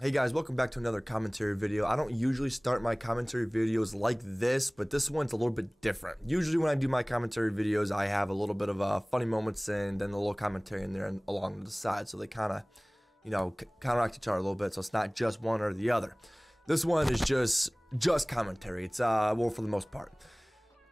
Hey guys, welcome back to another commentary video. I don't usually start my commentary videos like this, but this one's a little bit different. Usually when I do my commentary videos, I have a little bit of uh, funny moments and then a little commentary in there and along the side, so they kind of, you know, counteract each other a little bit, so it's not just one or the other. This one is just just commentary. It's uh, well for the most part.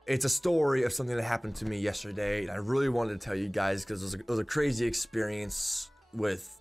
It's a story of something that happened to me yesterday, and I really wanted to tell you guys because it, it was a crazy experience with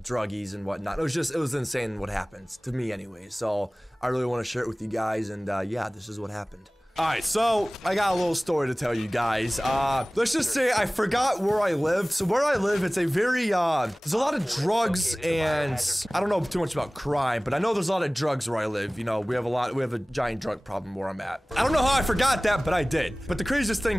druggies and whatnot. It was just, it was insane what happens to me anyway. So I really want to share it with you guys. And uh, yeah, this is what happened. All right, so I got a little story to tell you guys. Uh, let's just say I forgot where I live. So where I live, it's a very, uh, there's a lot of drugs and I don't know too much about crime, but I know there's a lot of drugs where I live. You know, we have a lot, we have a giant drug problem where I'm at. I don't know how I forgot that, but I did. But the craziest thing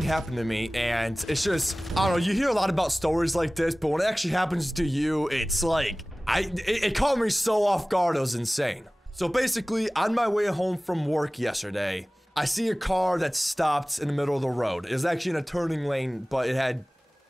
happened to me and it's just, I don't know, you hear a lot about stories like this, but when it actually happens to you, it's like, I, it, it caught me so off guard, it was insane. So basically, on my way home from work yesterday, I see a car that stopped in the middle of the road. It was actually in a turning lane, but it had,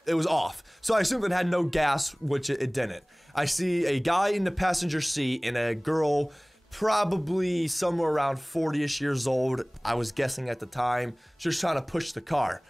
it was off. So I assumed it had no gas, which it, it didn't. I see a guy in the passenger seat and a girl probably somewhere around 40-ish years old. I was guessing at the time. Just trying to push the car.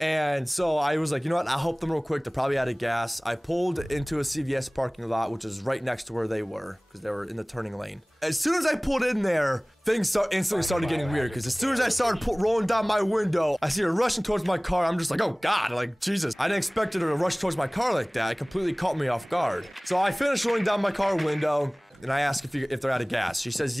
And so I was like, you know what? I'll help them real quick. They're probably out of gas. I pulled into a CVS parking lot, which is right next to where they were because they were in the turning lane. As soon as I pulled in there, things start instantly started getting weird because as soon as I started rolling down my window, I see her rushing towards my car. I'm just like, oh God, like Jesus. I didn't expect her to rush towards my car like that. It completely caught me off guard. So I finished rolling down my car window and I asked if, you, if they're out of gas. She says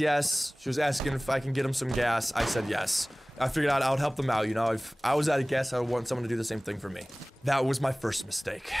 yes. She was asking if I can get them some gas. I said yes. I figured out I would help them out, you know. If I was at a guess, I would want someone to do the same thing for me. That was my first mistake.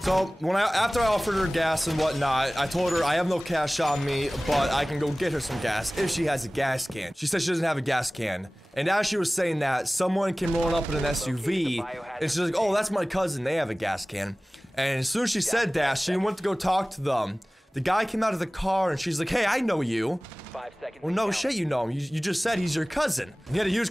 So when I after I offered her gas and whatnot, I told her I have no cash on me, but I can go get her some gas if she has a gas can. She said she doesn't have a gas can. And as she was saying that, someone came rolling up in an SUV, and she's like, "Oh, that's my cousin. They have a gas can." And as soon as she said that, she went to go talk to them. The guy came out of the car and she's like, hey, I know you. Five Well, no shit, you know him. You, you just said he's your cousin. He had a huge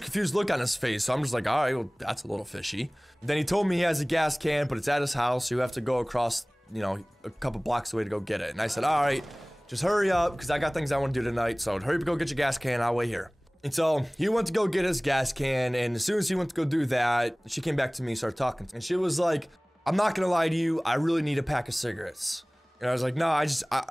confused look on his face, so I'm just like, all right, well, that's a little fishy. Then he told me he has a gas can, but it's at his house, so you have to go across, you know, a couple blocks away to go get it. And I said, all right, just hurry up, because I got things I want to do tonight, so hurry up go get your gas can, I'll wait here. And so he went to go get his gas can, and as soon as he went to go do that, she came back to me and started talking. And she was like, I'm not gonna lie to you, I really need a pack of cigarettes. And I was like, no, I just, I,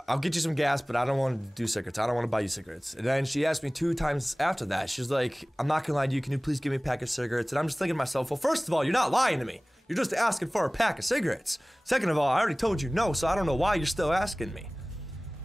will get you some gas, but I don't want to do cigarettes. I don't want to buy you cigarettes. And then she asked me two times after that. She's like, I'm not gonna lie to you. Can you please give me a pack of cigarettes? And I'm just thinking to myself, well, first of all, you're not lying to me. You're just asking for a pack of cigarettes. Second of all, I already told you no, so I don't know why you're still asking me.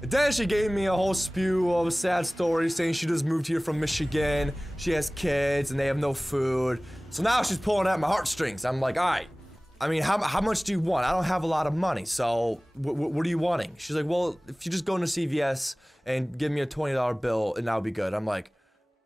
And then she gave me a whole spew of a sad story saying she just moved here from Michigan. She has kids and they have no food. So now she's pulling at my heartstrings. I'm like, all right, I mean, how, how much do you want? I don't have a lot of money, so what are you wanting? She's like, well, if you just go into CVS and give me a $20 bill, and that'll be good. I'm like,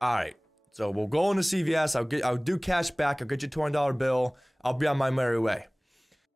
all right. So we'll go into CVS. I'll get, I'll do cash back. I'll get you a $20 bill. I'll be on my merry way.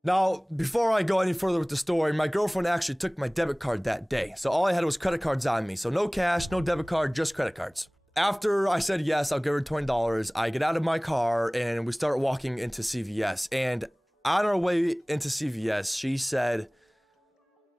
Now, before I go any further with the story, my girlfriend actually took my debit card that day. So all I had was credit cards on me. So no cash, no debit card, just credit cards. After I said yes, I'll give her $20, I get out of my car and we start walking into CVS. And on our way into CVS, she said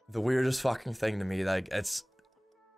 the weirdest fucking thing to me. Like it's,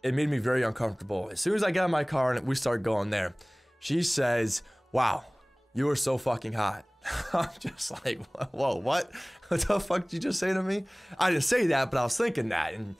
it made me very uncomfortable. As soon as I got in my car and we started going there, she says, "Wow, you are so fucking hot." I'm just like, whoa, what? What the fuck did you just say to me? I didn't say that, but I was thinking that. And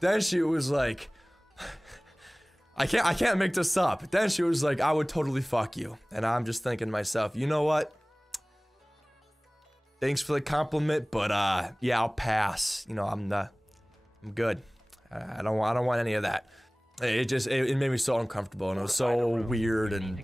then she was like, I can't, I can't make this up. Then she was like, I would totally fuck you. And I'm just thinking to myself, you know what? Thanks for the compliment, but uh, yeah, I'll pass. You know, I'm the, I'm good. I don't want, I don't want any of that. It just, it, it, made me so uncomfortable and it was so weird and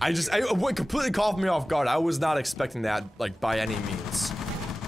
I just, I, it completely caught me off guard. I was not expecting that, like, by any means.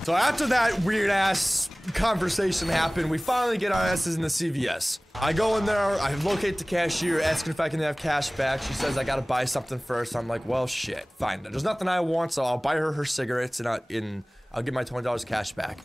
So after that weird ass conversation happened, we finally get our asses in the CVS. I go in there, I locate the cashier, asking if I can have cash back. She says I gotta buy something first. I'm like, well, shit, fine. There's nothing I want, so I'll buy her her cigarettes and, I, and I'll get my $20 cash back.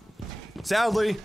Sadly,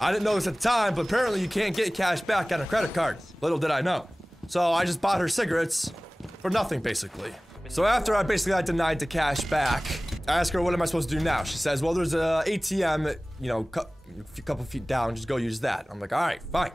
I didn't know this at the time, but apparently you can't get cash back on a credit card. Little did I know. So I just bought her cigarettes for nothing, basically. So after I basically got denied the cash back, I ask her, what am I supposed to do now? She says, well, there's a ATM, you know, a couple feet down, just go use that. I'm like, all right, fine.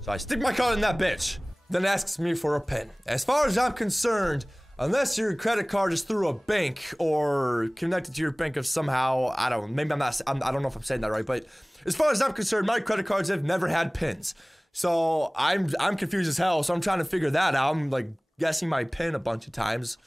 So I stick my card in that bitch. Then asks me for a pin. As far as I'm concerned, unless your credit card is through a bank or connected to your bank of somehow, I don't, maybe I'm not, I'm, I don't know if I'm saying that right, but as far as I'm concerned, my credit cards have never had pins. So I'm, I'm confused as hell. So I'm trying to figure that out. I'm like guessing my pin a bunch of times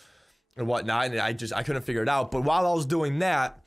and whatnot, and I just, I couldn't figure it out. But while I was doing that,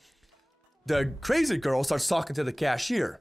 the crazy girl starts talking to the cashier.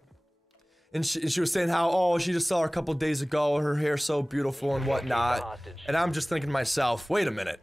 And she, she was saying how, oh, she just saw her a couple days ago, her hair so beautiful and whatnot. And I'm just thinking to myself, wait a minute.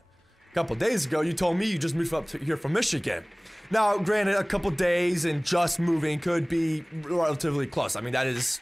A couple days ago, you told me you just moved up here from Michigan. Now, granted, a couple days and just moving could be relatively close. I mean, that is,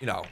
you know,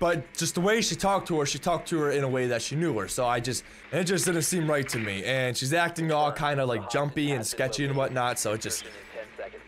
but just the way she talked to her, she talked to her in a way that she knew her. So I just, it just didn't seem right to me. And she's acting all kind of like jumpy and sketchy and whatnot. So it just,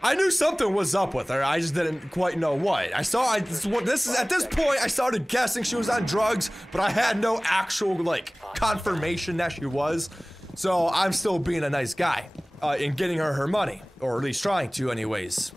I knew something was up with her. I just didn't quite know what. I saw. I, this, this is at this point. I started guessing she was on drugs, but I had no actual like confirmation that she was. So I'm still being a nice guy uh, in getting her her money, or at least trying to, anyways.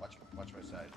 Watch, watch my side.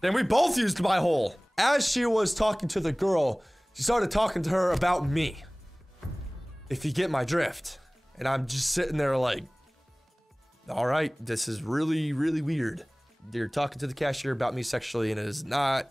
Then we both used my hole. As she was talking to the girl, she started talking to her about me. If you get my drift. And I'm just sitting there like, all right, this is really, really weird. You're talking to the cashier about me sexually and it is not,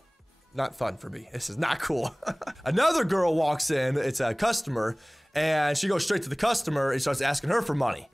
not fun for me. This is not cool. Another girl walks in, it's a customer, and she goes straight to the customer and starts asking her for money.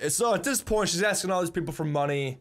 And so at this point, she's asking all these people for money.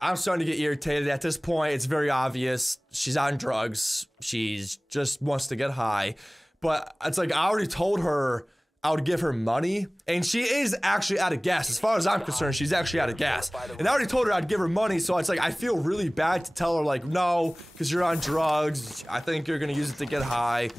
I'm starting to get irritated. At this point, it's very obvious she's on drugs. She's just wants to get high. But it's like I already told her I would give her money, and she is actually out of gas. As far as I'm concerned, she's actually out of gas. And I already told her I'd give her money, so it's like I feel really bad to tell her like no, because you're on drugs. I think you're gonna use it to get high.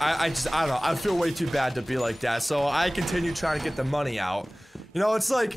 I, I just I don't know. I feel way too bad to be like that. So I continue trying to get the money out. You know, it's like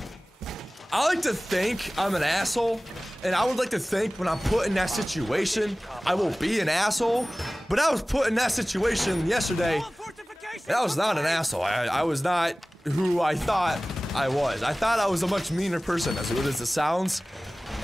I like to think I'm an asshole, and I would like to think when I'm put in that situation, I will be an asshole. But I was put in that situation yesterday, and I was not an asshole. I, I was not who I thought I was. I thought I was a much meaner person, as weird as it sounds.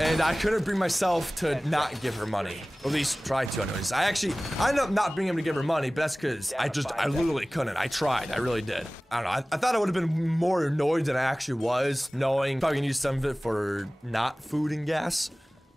And I couldn't bring myself to not give her money. Or at least try to anyways. I actually, I ended up not being able to give her money, but that's because I just, I literally couldn't. I tried, I really did. I don't know, I, I thought I would have been more annoyed than I actually was, knowing probably gonna use some of it for not food and gas.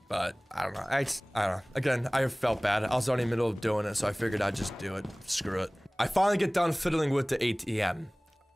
But I don't know, I, I don't know. Again, I felt bad. I was already in the middle of doing it, so I figured I'd just do it. Screw it. I finally get done fiddling with the ATM.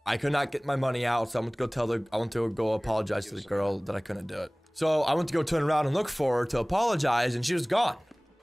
I could not get my money out, so I went to go tell the, I went to go apologize to the girl that I couldn't do it. So I went to go turn around and look for her to apologize, and she was gone.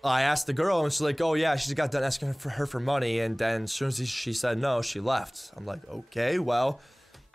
I asked the girl, and she's like, "Oh yeah, she got done asking her for her for money." And then as soon as she said no, she left. I'm like, "Okay, well,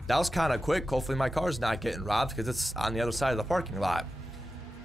that was kind of quick. Hopefully my car's not getting robbed because it's on the other side of the parking lot."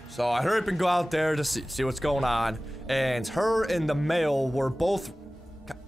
So I hurry up and go out there to see, see what's going on. And her and the male were both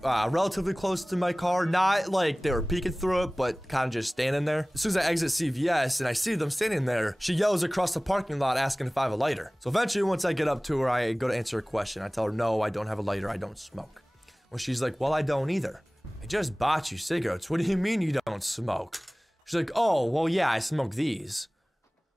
uh, relatively close to my car. Not like they were peeking through it, but kind of just standing there. As soon as I exit CVS and I see them standing there, she yells across the parking lot asking if I have a lighter. So eventually, once I get up to her, I go to answer a question. I tell her, no, I don't have a lighter. I don't smoke. Well, she's like, well, I don't either. I just bought you cigarettes. What do you mean you don't smoke? She's like, oh, well, yeah, I smoke these.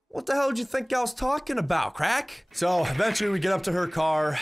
What the hell did you think I was talking about, crack? So eventually we get up to her car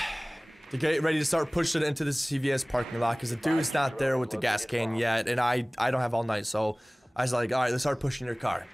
to get ready to start pushing it into the CVS parking lot because the dude's not there with the gas can yet, and I I don't have all night, so I was like, all right, let's start pushing your car.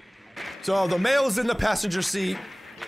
So the male's in the passenger seat.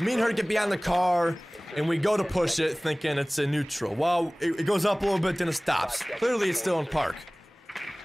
Me and her get behind the car, and we go to push it, thinking it's in neutral. Well, it, it goes up a little bit, then it stops. Clearly, it's still in park.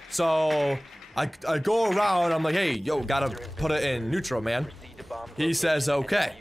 So I I go around. I'm like, hey, yo, gotta put it in neutral, man. He says, okay.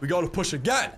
We go to push again.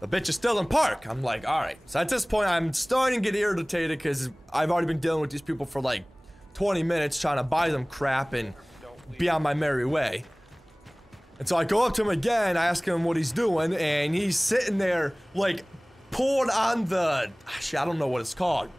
The bitch is still in park. I'm like, all right. So at this point, I'm starting to get irritated because I've already been dealing with these people for like 20 minutes trying to buy them crap and be on my merry way. And so I go up to him again, I ask him what he's doing, and he's sitting there, like, pulling on the, actually, I don't know what it's called.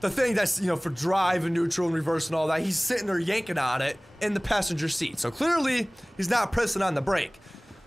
The thing that's, you know, for drive and neutral and reverse and all that, he's sitting there yanking on it in the passenger seat. So clearly, he's not pressing on the brake.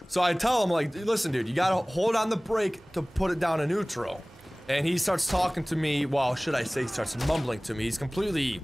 So I tell him, like, listen, dude, you gotta hold on the brake to put it down in neutral. And he starts talking to me, well, should I say, he starts mumbling to me. He's completely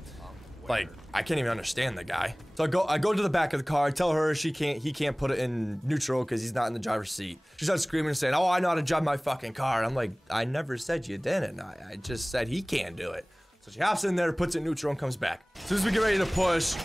Like, I can't even understand the guy. So I go, I go to the back of the car. I tell her she can't, he can't put it in neutral because he's not in the driver's seat. She starts screaming and saying, "Oh, I know how to drive my fucking car." I'm like, I never said you didn't. I, I just said he can't do it. So she hops in there, puts it neutral, and comes back. As soon as we get ready to push,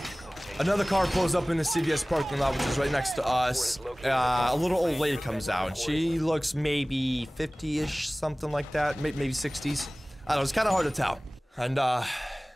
another car pulls up in the CVS parking lot, which is right next to us. Uh, a little old lady comes out. She looks maybe 50-ish, something like that, maybe 60s. I don't know. It's kind of hard to tell. And uh,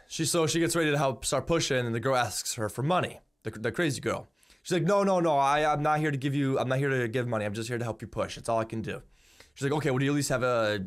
she so she gets ready to help start pushing, and the girl asks her for money. The, the crazy girl. She's like, no, no, no. I I'm not here to give you. I'm not here to give money. I'm just here to help you push. That's all I can do. She's like, okay. Well, do you at least have a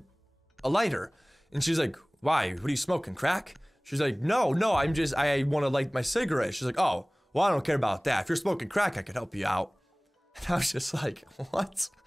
a lighter? And she's like, why? What are you smoking? Crack? She's like, no, no. I'm just I want to light my cigarette. She's like, oh, well, I don't care about that. If you're smoking crack, I could help you out. And I was just like, what?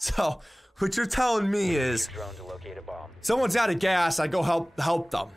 So what you're telling me is someone's out of gas. I go help help them.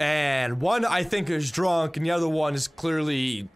And one I think is drunk, and the other one is clearly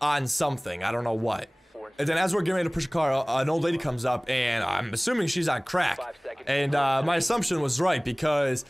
on something. I don't know what. And then as we're getting ready to push a car, an old lady comes up, and I'm assuming she's on crack. And uh, my assumption was right because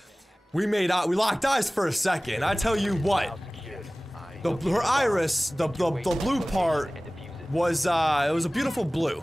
we made out, we locked eyes for a second. I tell you what, the, her iris, the, the the blue part, was uh, it was a beautiful blue.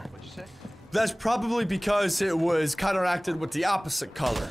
That's probably because it was counteracted with the opposite color,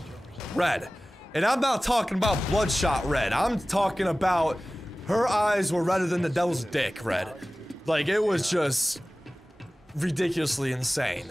red. And I'm not talking about bloodshot red. I'm talking about her eyes were redder than the devil's dick red. Like, it was just ridiculously insane.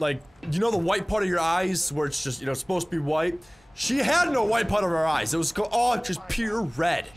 Like, you know the white part of your eyes where it's just, you know, supposed to be white? She had no white part of her eyes. It was all oh, just pure red.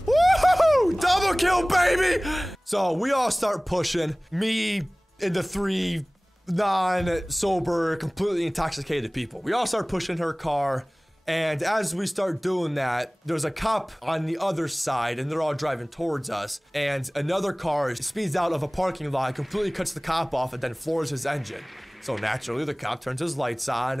Woohoo! Double kill, baby! So we all start pushing. Me and the three non-sober, completely intoxicated people. We all start pushing her car. And as we start doing that, there's a cop on the other side and they're all driving towards us. And another car speeds out of a parking lot, completely cuts the cop off and then floors his engine. So naturally, the cop turns his lights on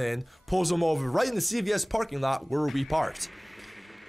and pulls him over right in the CVS parking lot where we parked.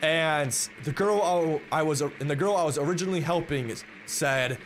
And the girl I was and the girl I was originally helping said,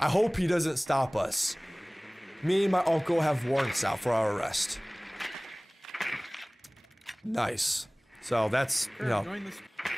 "I hope he doesn't stop us." Me and my uncle have warrants out for our arrest. Nice. So that's, you know.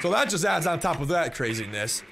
So that just adds on top of that craziness.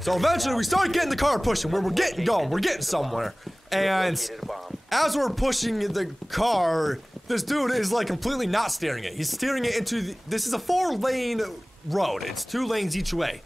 So eventually we start getting the car pushing where we're getting going. We're getting somewhere. And as we're pushing the car, this dude is like completely not steering it. He's steering it into the, this is a four lane road. It's two lanes each way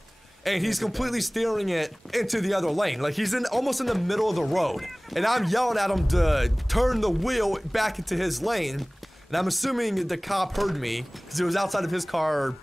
and he's completely steering it into the other lane. Like he's in almost in the middle of the road. And I'm yelling at him to turn the wheel back into his lane. And I'm assuming the cop heard me because he was outside of his car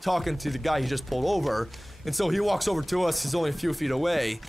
talking to the guy he just pulled over. And so he walks over to us, he's only a few feet away.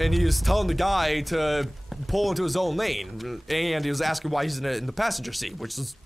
And he was telling the guy to pull into his own lane. And he was asking why he's in, in the passenger seat, which is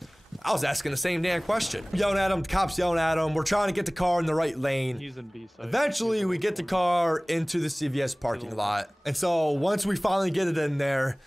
I was asking the same damn question. Yelling at him, the cops yelling at him. We're trying to get the car in the right lane. He's in B side. Eventually, we get the car into the CVS parking lot. And so once we finally get it in there,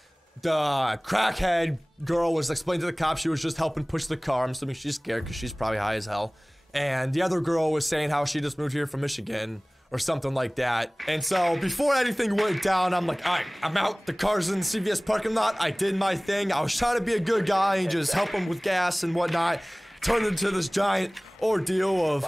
the crackhead girl was explaining to the cops she was just helping push the car. I'm assuming she's scared because she's probably high as hell. And the other girl was saying how she just moved here from Michigan or something like that. And so before anything went down, I'm like, all right, I'm out. The car's in the CVS parking lot. I did my thing. I was trying to be a good guy and just help him with gas and whatnot. Turned into this giant ordeal of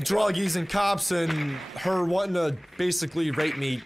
druggies and cops and her wanting to basically rape me.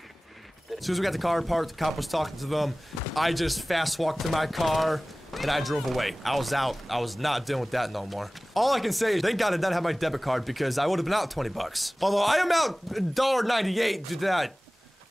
As soon as we got the car parked, the cop was talking to them. I just fast walked to my car and I drove away. I was out. I was not dealing with that no more. All I can say is thank God I didn't have my debit card because I would have been out 20 bucks. Although I am out $1.98 to that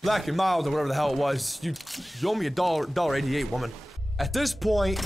black and mild or whatever the hell it was. You, you owe me a dollar, dollar 88, woman. At this point,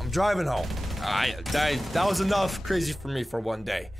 I'm driving home. I, I, that was enough crazy for me for one day,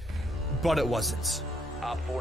but it wasn't.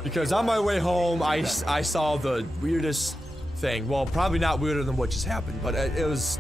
Because on my way home, I, I saw the weirdest thing. Well, probably not weirder than what just happened, but it, it was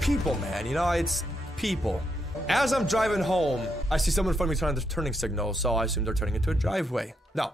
people, man. You know, it's people. As I'm driving home, I see someone in front of me turning the turning signal, so I assume they're turning into a driveway. No,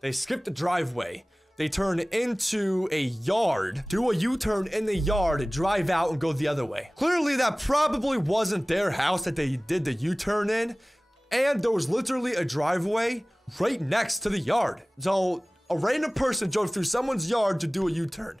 they skip the driveway. They turn into a yard, do a U-turn in the yard, drive out and go the other way. Clearly, that probably wasn't their house that they did the U-turn in, and there was literally a driveway right next to the yard. So a random person drove through someone's yard to do a U-turn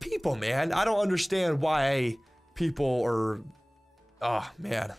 people, man. I don't understand why people are. Oh, man.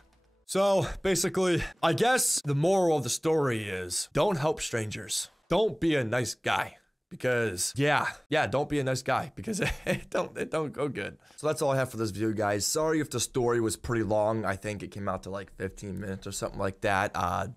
So basically, I guess the moral of the story is don't help strangers. Don't be a nice guy. Because yeah, yeah, don't be a nice guy because it don't it don't go good. So that's all I have for this video, guys. Sorry if the story was pretty long. I think it came out to like 15 minutes or something like that. Uh,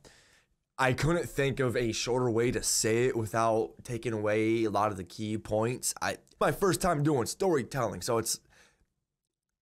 I couldn't think of a shorter way to say it without taking away a lot of the key points. I my first time doing storytelling, so it's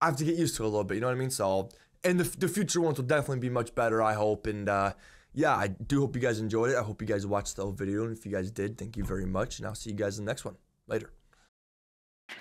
I have to get used to it a little bit. You know what I mean? So and the the future ones will definitely be much better. I hope and. uh yeah, I do hope you guys enjoyed it. I hope you guys watched the whole video. And if you guys did, thank you very much. And I'll see you guys in the next one. Later.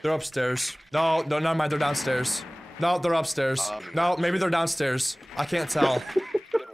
They're upstairs. No, no, never mind. They're downstairs. No, they're upstairs. No, maybe they're downstairs. I can't tell.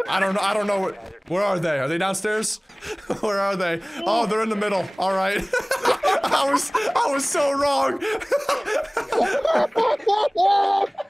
I don't know. I don't know. Where are they? Are they downstairs? Where are they? Oh, they're in the middle. All right. I was I was so wrong.